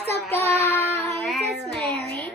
What's up, guys? It's Mary.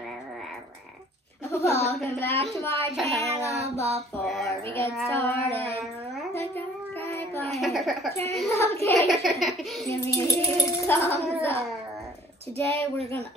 Welcome back to my channel. Before we get started, click subscribe button, turn notifications, give me a huge thumbs up. Today we're gonna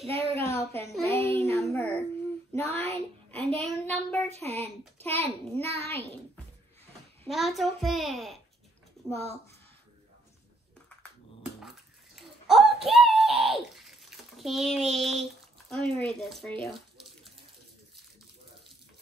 today we're gonna open day number nine and day number ten. Ten, nine. Now it's open. Well. Okay! Kimmy, let me read this for you.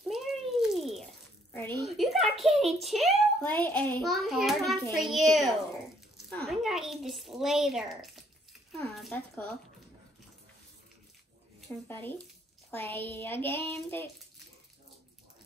Mary! Ready? You got candy too? Play a Mom, card here's game for you. together. I'm gonna eat this later. huh, that's cool. Everybody, play a game. To,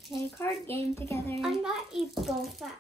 play a card game together. I'm gonna eat both. At,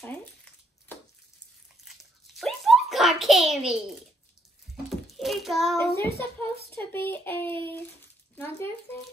what? we both got candy. Here you go. Is there supposed to be a another thing?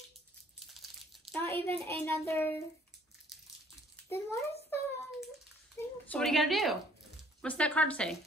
Not even another. Then what is the thing? So what are you gonna do? What's that card say?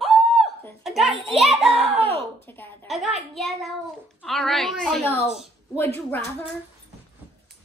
oh, I got Play a card yellow. Together. I got yellow. All right. Orange. Oh, so- Oh no! Would you rather?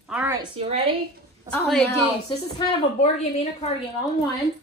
All right. So you ready? Let's Oh, play a no. game. So this is kind of a board game and a card game all in one.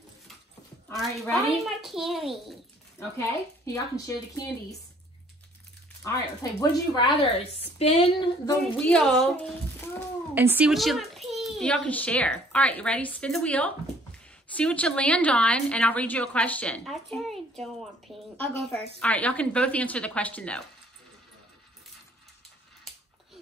All right. You ready? I need my candy. Okay. Y'all can share the candies. All right. Okay. Would you rather spin the Where wheel? Oh, and see what I you? Y'all can share. All right. You ready? Spin the wheel. See what you land on, and I'll read you a question. I Actually, I don't want pink. I'll go first. All right. Y'all can both answer the question though.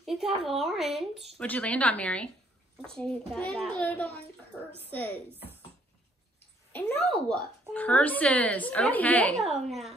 You got orange. What'd you land on, Mary? So you got. Landed on curses. Know. Curses. Okay. now.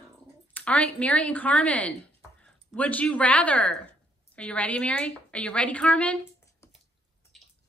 All right, Mary and Carmen. Would you rather? Are you ready, Mary? Are you ready, Carmen?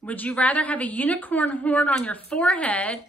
Would you rather have a unicorn horn on your forehead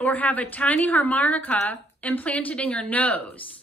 or have a tiny harmonica implanted in your nose?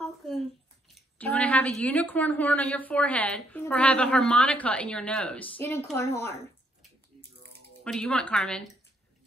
Okay. Do you want to have a unicorn horn on your forehead or have a harmonica in your nose? Unicorn horn. What do you want, Carmen?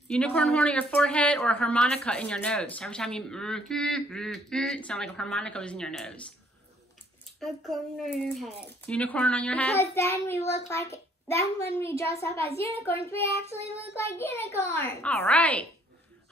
Unicorn horn on your forehead or a harmonica in your nose? Every time you mm, mm, mm, mm, sound like a harmonica was in your nose. Corner on your head. Unicorn on your head? Because then we look like. Then when we dress up as unicorns, we actually look like unicorns. All right.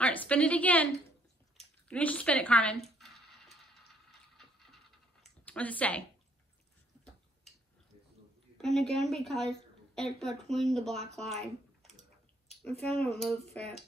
All right, spin it again. You should spin it, Carmen. What does it say? And again, because it's between the black line. I'm trying to remove it.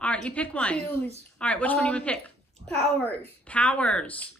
All right, you pick one. Choose All right, which one do you Um, would pick? powers. Powers.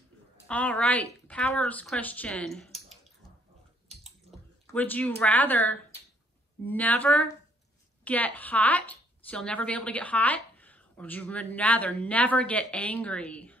All right, powers question. Would you rather never get hot, so you'll never be able to get hot, or would you rather never get angry?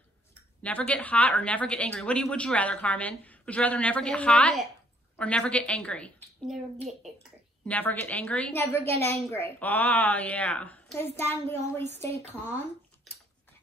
Never get hot or never get angry. What do you would you rather, Carmen? Would you rather never get Never hot get- or never get angry? Never get angry. Never get angry? never get angry. Oh, yeah. Because then we always stay calm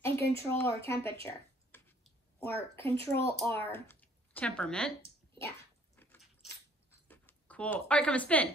and control our temperature. Or control our. Temperament. Yeah. Cool. All right, come and spin.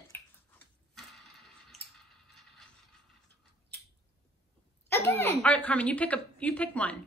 Again! All right, Carmen, you pick a you pick one.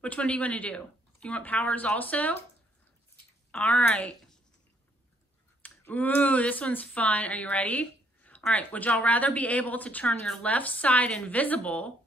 Which one do you want to do? You want powers also? All right. Ooh, this one's fun. Are you ready? All right. Would y'all rather be able to turn your left side invisible,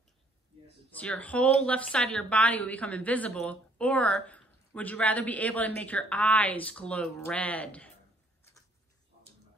so your whole left side of your body will become invisible, or would you rather be able to make your eyes glow red?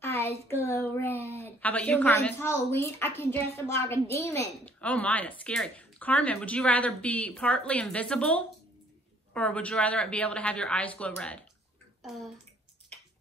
Eyes glow red. How about So you, Carmen? it's Halloween, I can dress up like a demon. Oh my, that's scary. Carmen, would you rather be partly invisible, or would you rather be able to have your eyes glow red? Uh,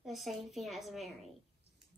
the same thing as Mary.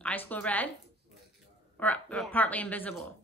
eyes glow red or, or Yeah. partly invisible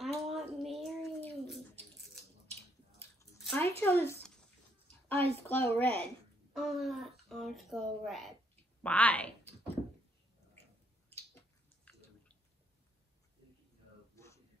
I want Mary. I chose eyes glow red. Uh, let's go red. why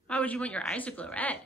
why would you want your eyes to glow red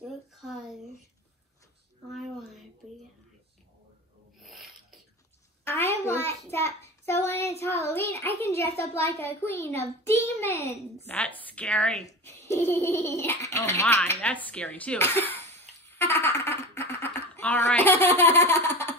Because I want to be. I want that. So when it's Halloween. I can dress up like a queen of demons. That's scary. yeah. Oh my, that's scary too. All right.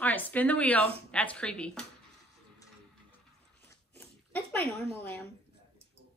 All right, spin the wheel. That's creepy. That's my normal lamb.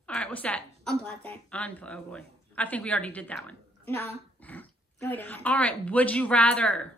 All right, what's that? Unpleasant. On oh boy. I think we already did that one. No. No, I didn't. All right, would you rather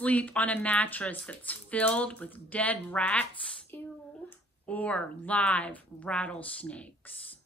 sleep on a mattress that's filled with dead rats Ew. or live rattlesnakes?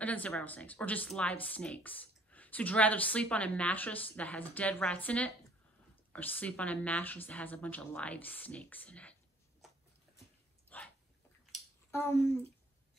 It doesn't say rattlesnakes, or just live snakes. So would you rather sleep on a mattress that has dead rats in it or sleep on a mattress that has a bunch of live snakes in it? Um,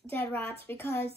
dead rats because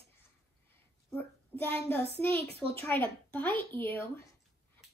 r- then the snakes will try to bite you,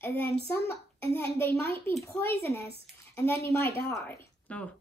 and then some, and then they might be poisonous, and then you might die. Oh,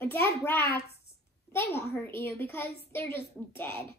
But dead rats, they won't hurt you because they're just dead.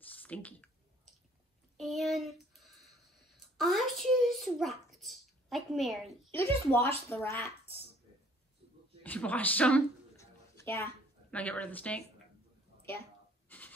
stinky. And I choose rats, like Mary. You just wash the rats. You wash them? Yeah, Now get rid of the stink? Yeah.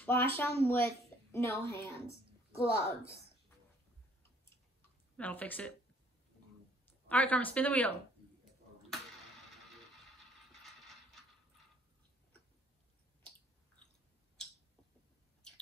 wash them with no hands, gloves. That'll fix it. All right, Carmen, spin the wheel.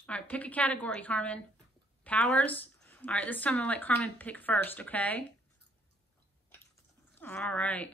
All right, pick a category, Carmen. Powers. All right, this time I'm gonna let Carmen pick first, okay? All right.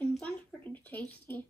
And one's pretty tasty.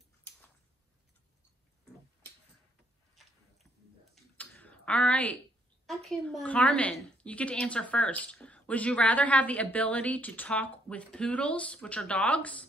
All right, Okay, Mom. Carmen, you get to answer first. Would you rather have the ability to talk with poodles, which are dogs,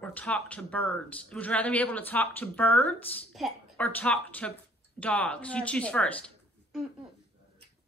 or talk to birds? Would you rather be able to talk to birds Pick. or talk to dogs? You uh, choose Okay. first. Mm-mm.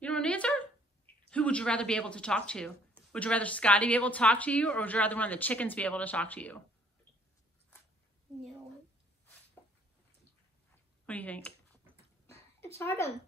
You don't want to answer? Who would you rather be able to talk to? Would you rather Scotty be able to talk to you, or would you rather one of the chickens be able to talk to you? No. What do you think? It's hard to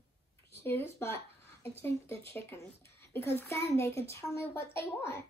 choose, but I think the chickens because then they could tell me what they want.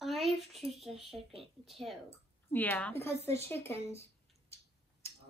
I choose the chicken too. Yeah. Because the chickens,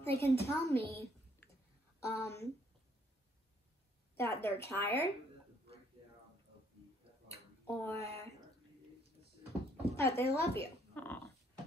they can tell me, um, that they're tired or that they love you. Oh.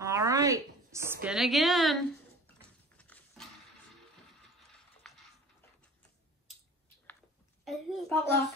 All right. Spin again. Think Potluck.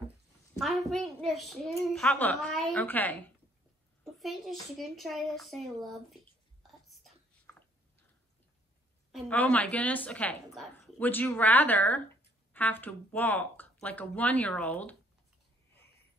this- I think the chicken. Potluck. I Okay. I think the chicken try to say love you last time. Oh my goodness. Okay. You. Would you rather have to walk like a one year old?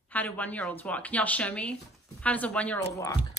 How do one year olds walk? Can y'all show me? How does a one year old walk?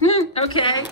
Hmm, okay.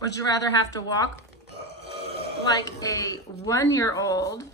Would you rather have to walk like a one year old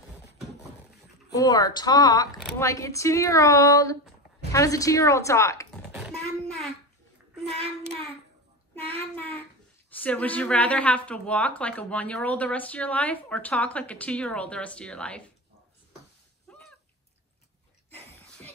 or talk like a two year old? How does a two year old talk? Mama, mama, mama. So would you rather have to walk like a one-year-old the rest of your life or talk like a two-year-old the rest of your life?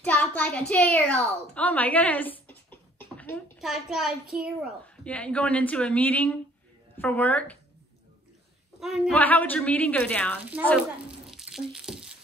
Talk like a two-year-old. Oh my goodness. Talk like hero. Yeah, you going into a meeting for work? I know. Well, how would your meeting go down? No, So,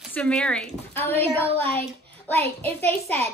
so Mary, I would go like, like if they said,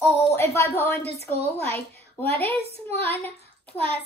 oh, if I go into school, like, what is one plus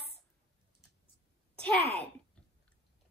ten?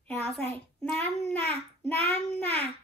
And I was like, mama, mama,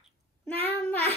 mama.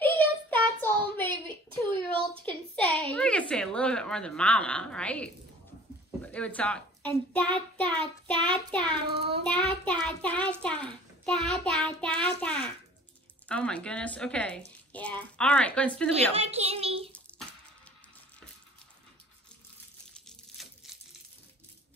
because that's all maybe two-year-olds can say. we could say a little bit more than mama, right? But they would talk. And da da da da da da da da da da da da. Oh my goodness. Okay. Yeah. All right, go ahead and spin the wheel. candy.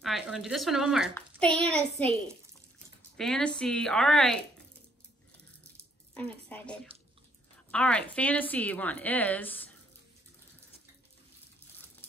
All right, we're gonna do this one and one more. Fantasy. Fantasy. All right. I'm excited. All right, fantasy one is.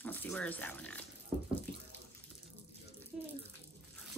Let's see, where is that one at?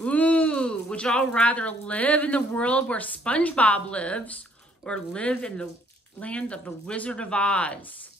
Ooh, would y'all rather live in the world where SpongeBob lives or live in the land of the Wizard of Oz?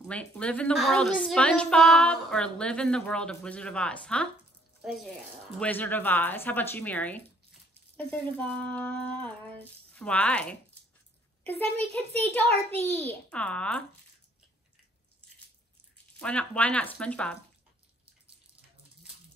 Live in the world of Wizard of SpongeBob or live in the world of Wizard of Oz, huh? Wizard of Oz. Wizard of Oz. How about you, Mary? Wizard of Oz. Why? Because then we could see Dorothy. Aw. Why not? Why not SpongeBob?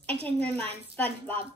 I changed my mind. SpongeBob.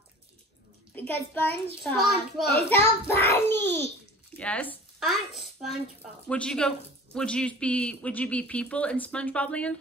Because SpongeBob, SpongeBob. is so funny. Yes. I'm SpongeBob. Would you go? Would you be? Would you be people in SpongeBob Land?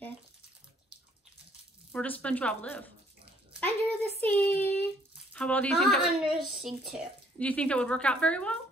Yeah. Where does SpongeBob live? Under the sea. How well do you think that? I'm Would, under the sea too. do you think that would work out very well?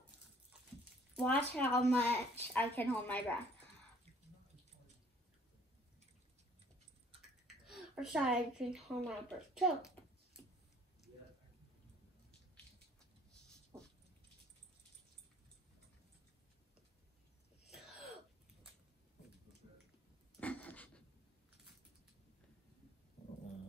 Watch how much I can hold my breath. Or should I drink on my birth?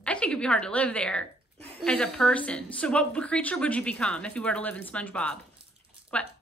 I think it'd be hard to live there as a person. So, what creature would you become if you were to live in SpongeBob? What?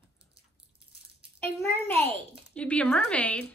A mermaid. You'd be a mermaid.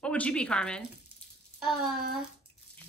What would you be, Carmen? Uh,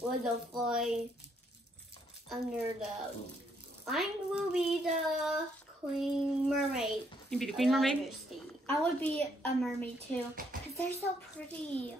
with a fly under the. I will be the queen mermaid. You'd be the queen mermaid. I would be a mermaid too. Because they're so pretty.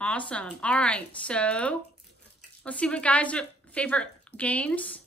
Awesome. All right. So, let's see what guys' are favorite games.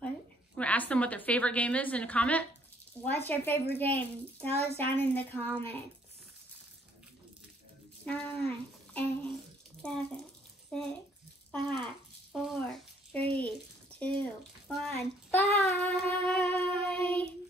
What? We're ask them what their favorite game is in a comment. What's your favorite game? Tell us down in the comments. Nine, eight, seven, six, five, four, three, two, one. Bye.